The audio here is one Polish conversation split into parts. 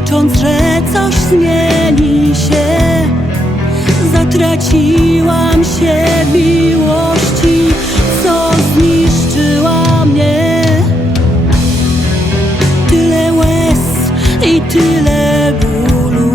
licząc, że coś zmieni się. Zatraciłam się miłości, co zniszczyła mnie. Tyle łez i tyle bólu,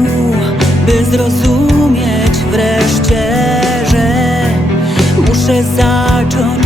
by zrozumieć wreszcie, że muszę zacząć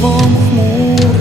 głową chmur.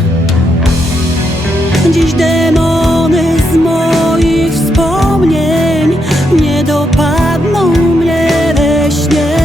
Dziś demony z moich wspomnień nie dopadną mnie we śnie.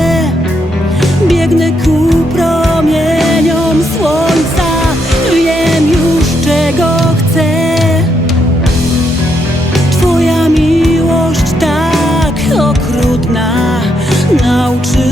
Biegnę ku promieniom słońca, wiem już czego chcę. Twoja miłość tak okrutna nauczyła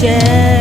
谢。